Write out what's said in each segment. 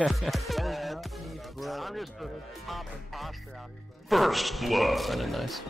I'm just a top imposter out here, bro. First blood. Kind of nice.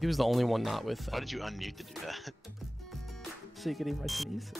He was the only one not with. Why Uh, did you unmute to do that? So you can eat my cheese.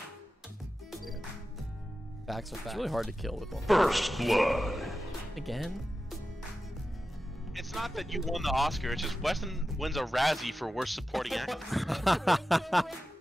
facts are facts. It's really hard to kill with one. First blood. Again? It's not that you won the Oscar. It's just Weston wins a Razzie for worst supporting actor.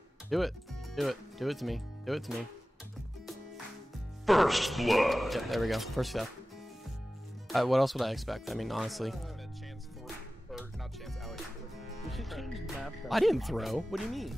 do it. Do it. Do it to me. Do it to me. First blood. Yep, there we go. First step. Uh, what else would I expect? I mean, honestly. chance for, or not chance, Alex. We should change the map. I didn't throw. What do you mean?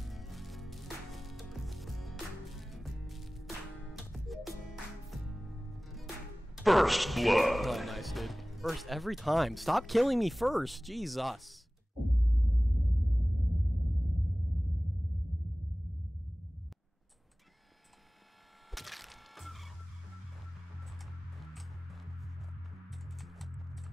First blood. Oh, nice, dude. First every time. Stop killing me first. Jesus.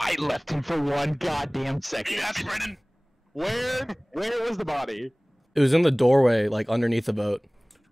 I left him for one goddamn second. you happy, Brennan? Where? Where was the body? It was in the doorway, like underneath the boat.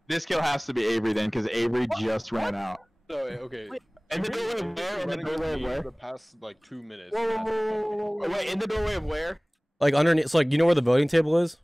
This kill has to be Avery then, because Avery just ran out. So, okay. In the doorway of where? In the doorway of where? For the past, like, two minutes. Whoa, whoa, whoa, whoa, whoa, whoa. Wait, in the doorway of where? Like underneath. It's like you know where the voting table is.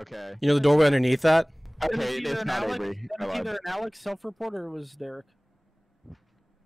Okay. You know the doorway underneath that. Okay, either it's not Alex- Avery. Then it's either an Alex self-report or it was Derek.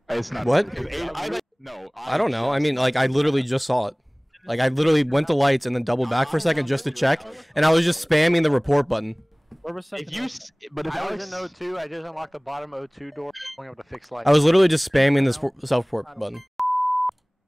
It's not. What? If A- I, no. I don't know. I mean, like I literally just saw it. Like I literally went to lights and then doubled back for a second just to oh, check, and I was just spamming the report button. Where was? If you, s- but if I Alex, was in O2. I just unlocked the bottom O2 door, going up to fix lights. I was literally just spamming the self-report button,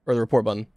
or the report button.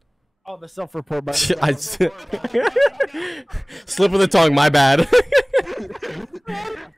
Oh, the self-report button. Shit, I s- slip of the tongue. My bad.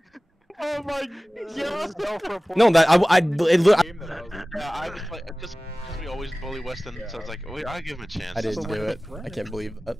oh my god. Self-report. no, that I, I, it, li- Game that I was- Yeah, I was like, just because we always bully Weston, so I was like, wait, I'll give him a chance. I didn't So do wait, it. wait, I can't believe that.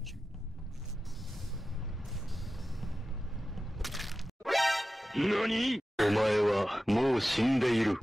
何お前はもう死んでいる。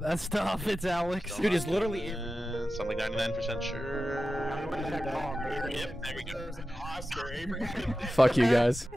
That's tough. It's Alex. Dude, it's literally. Uh, something 99% sure. Yep, there we go. There's an Oscar, Avery. Fuck you guys.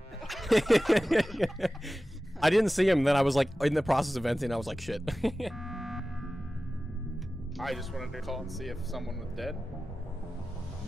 I didn't see him. Then I was like in the process of venting. I was like, shit. I just wanted to call and see if someone was dead.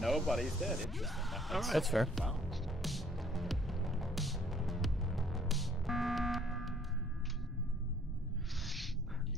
Nobody's dead. Interesting. That's fair. Wow.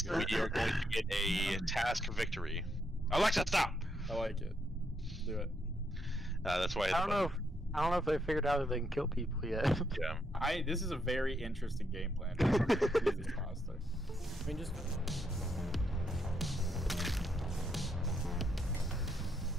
We are going to get a task victory. Alexa, stop! I like it. Do it. Uh, that's why I hit I the don't know. If, I don't know if they figured out that they can kill people yet. Yeah. I. This is a very interesting game plan. I mean, just.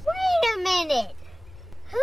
Wait a minute! Who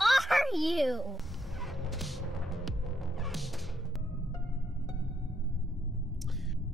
are you?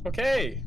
Okay.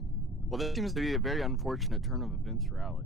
Well, this seems to be a very unfortunate turn of events for Alex.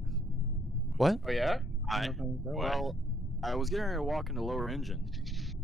What? Oh yeah. I. Well, I was getting ready to walk into lower engine,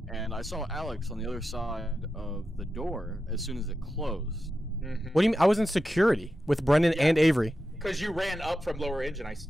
and I saw Alex on the other side of the door as soon as it closed. Mm-hmm. What do you mean? I was in security with Brendan and Avery. Because you ran up from lower engine. I. s-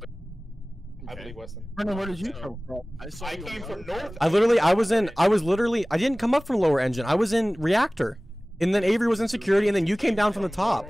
I believe Weston. Brendan, where did you come from? I saw I you came from north. I literally, I was in, I was literally, I didn't come up from lower engine. I was in reactor, and then Avery was in security, and then you came down from the top.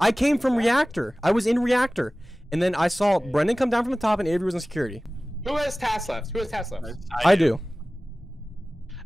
I came from reactor. I was in reactor, and then I saw Brendan come down from the top, and Avery was in security. Who has tasks left? Who has tasks left? I do.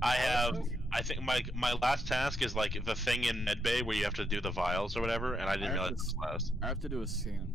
I have. I think my my last task is like the thing in medbay where you have to do the vials or whatever, and I didn't I have realize to this was last. I have to do a scan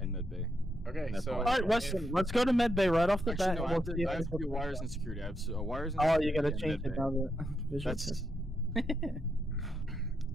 in medbay. Okay, That's so. all. All right, Weston, let's go to medbay right off the Actually, bat. no, I We'll have to, see if I have it's to do okay. wires and security. I have s- uh, wires and Oh, you gotta security change and it medbay. now. The visual. That's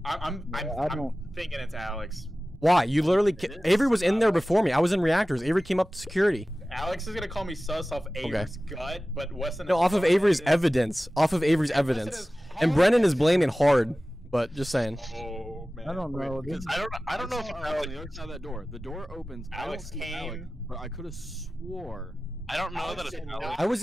I- I'm. I'm. Yeah, I I'm don't- thinking it's Alex. Why? You literally, ca- Avery was in there before me. I was in reactors. Avery came up to security. Alex is gonna call me sus off Avery's gut, but Weston. No, off of Avery's headed. evidence. Off of Avery's Weston evidence. And hard Brennan is blaming hard, but just saying. Oh man. I don't know. This, I don't. I don't know if saw Alex. on the other side of that door. The door opens. Alex see came- Alex, but I could have swore. I don't know Alex that it's Alex. I was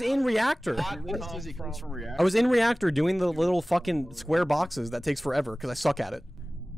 in reactor. Not He come says he comes from- from reactor. I was in reactor doing the little fucking square boxes that takes forever because I suck at it.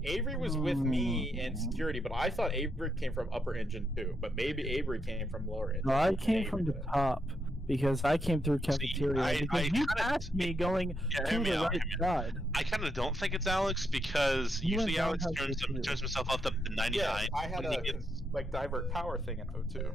Avery was with me mm. in security, but I thought Avery came from upper engine too. But maybe Avery came from lower engine. no, I came from the top because I came through cafeteria. I- because I you kinda- passed me going Yeah, to hear the out, right out. side. I kind of don't think it's Alex because You usually Alex turns, to the turns himself up to 99. Yeah, I had when a gets- like divert power thing in O2.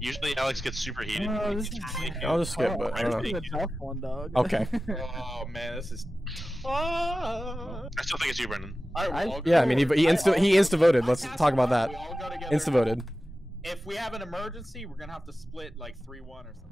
Usually Alex gets superheated. Oh, this gets is- I'll just skip, Oh, but I don't this know. is a tough one, dog. Okay. Oh man, this is. I still think it's you, Brendan. All right, well, Yeah, I mean, he, he insta he I'll- insta voted. Let's talk about that. we all go together. Insta voted. If we have an emergency, we're gonna have to split like three one or something.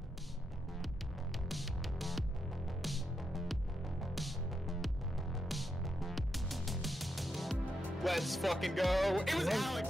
Let's fucking go! It was Alex.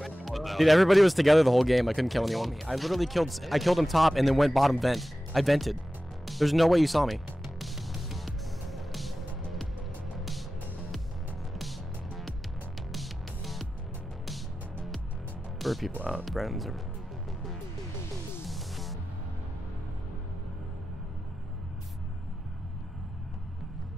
Dude, everybody was together the whole game. I couldn't kill anyone. I literally killed. I killed him top and then went bottom vent. I vented. There's no way you saw me. Bird people out. Brennan's over.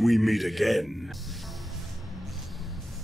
We meet again.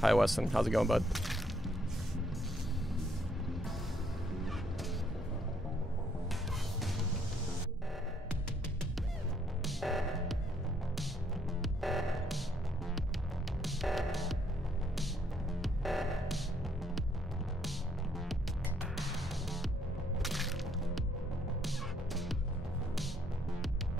Hi Weston, how's it going, bud?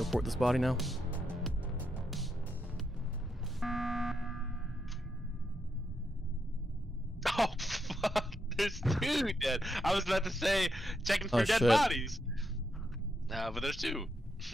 Report this body now. Oh fuck! There's two dead. I was about to say checking for Oh, dead shit. bodies. Uh, but there's two.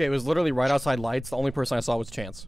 Okay, it was literally right outside lights. The only person I saw was Chance.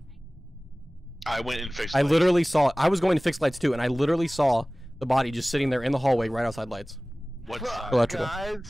I went and fixed. I lights. literally saw. I was going to fix lights too, and I literally saw the body just sitting there in the hallway right outside lights. What Electrical. Guys,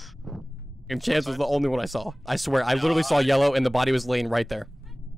And Chance was the only one I saw. I swear, I literally saw yellow, and the body was laying right there.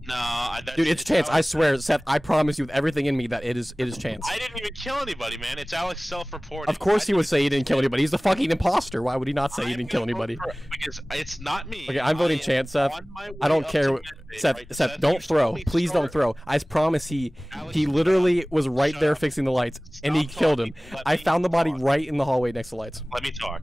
No, I, Dude, it's Chance. I swear, Seth. I promise you with everything in me that it is. It is Chance. I didn't even kill anybody, man. It's Alex self-reporting. Of course, I he would say he didn't kill anybody. He's a fucking imposter. Why would he not say he I'm didn't kill anybody? Because it's not me. Okay, I'm voting Chance, Seth. I don't care. what- Seth, right? Seth, Seth, don't throw. Please don't throw. I promise he Alex, he literally was right there up. fixing the lights, and he Stop killed him. I found the body talk. right in the hallway next to lights. Let me talk.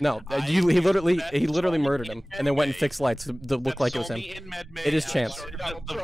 No, uh, you, he literally he literally murdered him, and then went and fixed lights to, look like it was him. me in Medbay, It is I Chance.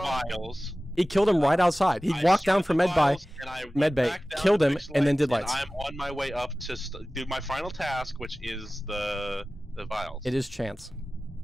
Sorted out the vials. He killed him right outside. He I walked down from the Medbay. vials, and Medbay, killed him, and then did lights, lights. I'm on my way up to st- do my final task, which is the the vials. It is Chance.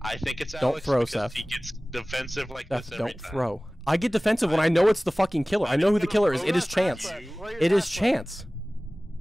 I think it's Don't Alex throw, because Seth. He gets defensive like Seth, this every don't time. throw. I get defensive when I know it's the fucking killer. I know who the killer is. It is Chance. What are your It is? Chance.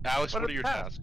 Alex, What what, are are your tasks? tasks?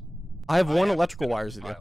I have one electrical wires the to do.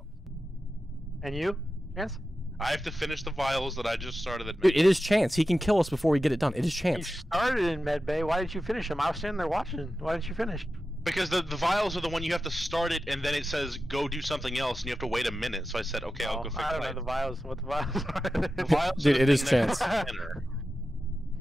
And you? Yes. I have to finish the vials that I just started at. Dude, it is Chance. He can kill us before we get it done. It is chance. You Chance. started in Med Bay. Why didn't you finish them? I was standing there watching. Why didn't you finish? Because the, the vials are the one you have to start it, and then it says go do something else, and you have to wait a minute. So I said, okay, I'll Oh, go fix it. I don't know lights. the vials. What the vials are? The vials Dude, are the it is chance. to the center.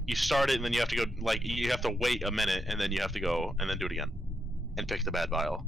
You start it, and then you have to go like you have to wait a minute, and then you have to go and then do it again, and pick the bad vial.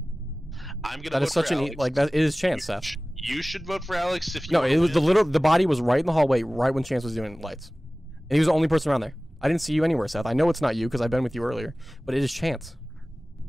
I'm gonna. That vote is such for an Alex. like that. It is Chance, You Seth. You should vote for Alex if you. No, it was the little. The body was right in the hallway, right when Chance was doing lights, and he was the only person around there. I didn't see you anywhere, Seth. I know it's not you because I've been with you earlier, but it is Chance.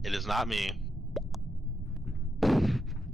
It is not me.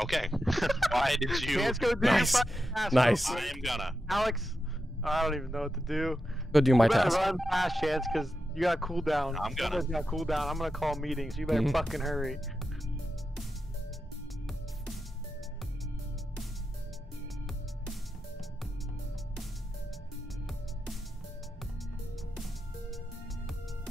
Okay. Why did you? Chance, go do Nice. your fucking. Nice. I am gonna. Alex, I don't even know what to do. Go do my you better task. run fast, Chance, because you got cooldown. I'm gonna. Somebody's got cooldown. I'm gonna call meetings. You better Mhm. fucking hurry.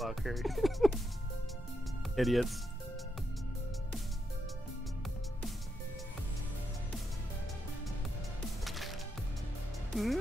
Motherfucker. Idiots. Good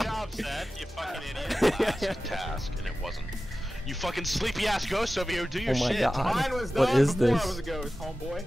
job, Seth. You fucking idiot. Last task, and it wasn't. You fucking sleepy ass ghost over here. Do your Oh my shit. God. Mine was What done is before this? I was a ghost, homeboy.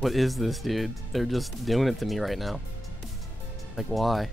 What is this, dude? They're just doing it to me right now. Like, why?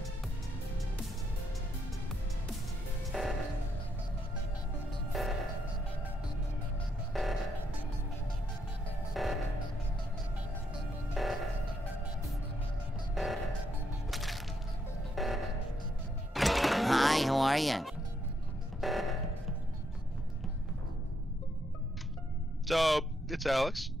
So Alex.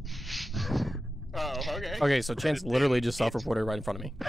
Oh, okay. Okay, so Chance literally just self-reported right in front of me.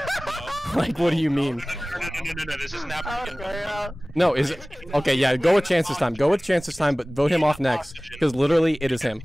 like, what do you mean? No, no, no, no, no, no. This isn't happening. Okay, uh, No, is it? Okay, yeah, go with Chance this time. Go with Chance this time, but vote him off next because literally it is him.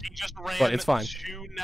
But it's fine.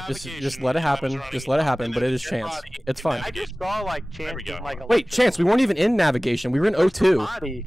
Just, just let it when I was happen. Just let it happen. But it is Chance. It's fine. I just saw like Chance we go. in, like Wait, Chance, we weren't even in navigation. We were in O2.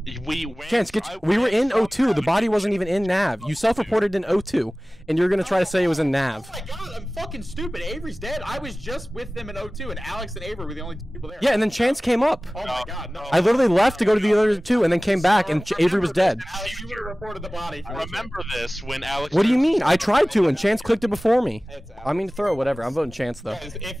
Body. We went, Chance, get I we were in O2. The body wasn't even in nav. You self-reported in O2, and you're gonna try to say it was in nav. Oh my god, I'm fucking stupid. Avery's dead. I was just with them in O2, and Alex and Avery were the only two people there. Yeah, and then Chance came up. Oh my god, no. I literally left to go to the other two, and then came back, and Ch- Avery was dead. Alex, you would have reported the body. for. Remember this when Alex. What do you mean? I tried to, and Chance clicked it before me. I mean, throw whatever. I'm voting Chance though. Guys, if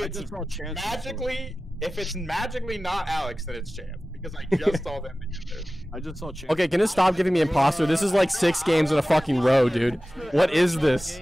it's just saw Chance magically, if it's magically not Alex, then it's Chance because I just saw them together. I just saw Chance. Okay, can it stop giving me imposter? This is like six games in a fucking row, dude. What is this?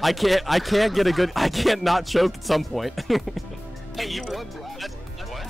I can't. I can't get a good. I can't not choke at some point. Hey, you won last. What?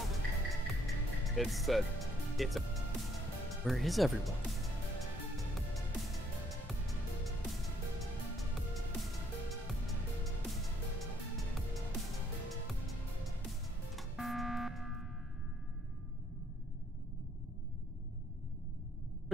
It's uh, it's a Where is everyone?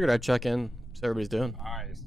Figured I'd check in. See how everybody's doing. nice.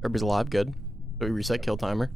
Everybody's alive. Good. So we reset kill timer.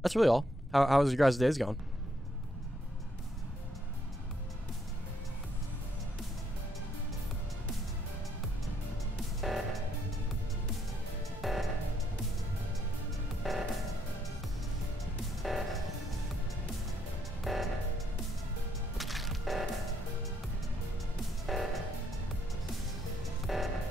That's really all. How how's your guys' days going?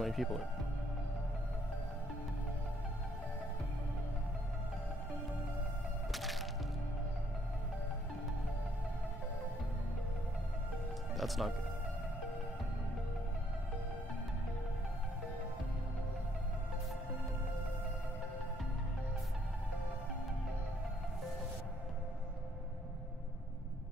How many people are? That's not good.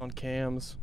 On cams.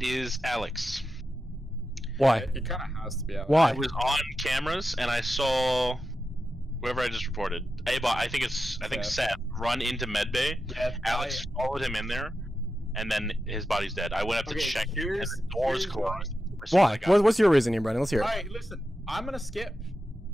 It is Alex. Why? It kind of has to be Alex. Why? I was on cameras and I saw whoever I just reported. Abot, I think it's I think Seth. Seth run into medbay. Yeah, Alex followed him in there, and then his body's dead. I went up to Okay, check, and the doors closed. As soon as I Why? What, what's your reasoning, Brendan? Let's hear it. right, listen. I'm gonna skip.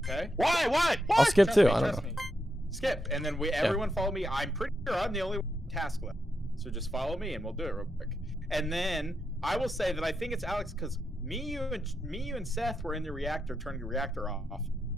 Okay. Why? Why? I'll skip Trust too. me, I don't know. me. Skip, and then we everyone follow me. I'm pretty sure I'm the only one task left. So just follow me, and we'll do it real quick. And then I will say that I think it's Alex because me, you, and me, you, and Seth were in the reactor turning the reactor off.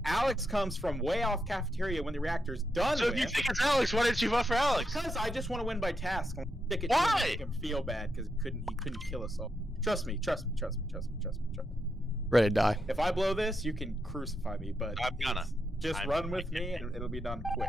Alex comes from way off cafeteria when the reactor's done. So if you think it's Alex, why didn't you vote for Alex? Because I just want to win by task. I'm stick it Why? to make him feel bad because he couldn't he couldn't kill us all. Trust me, trust me, trust me, trust me, trust me, trust me. Ready to die. If I blow this, you can crucify me, but I'm gonna. just I'm run with gonna. me and it'll be done quick.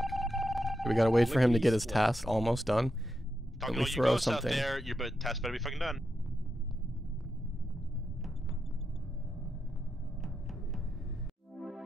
We gotta wait for him to get his task almost done. Talking me about you throw ghosts out something. there, your but task better be fucking done.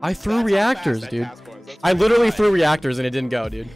I threw That's reactors, dude. task was. That's I literally threw reactors and it didn't go, dude.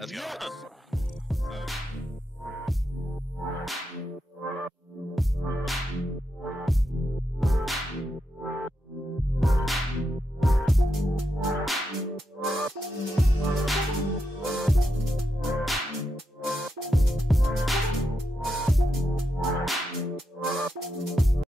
Let's go.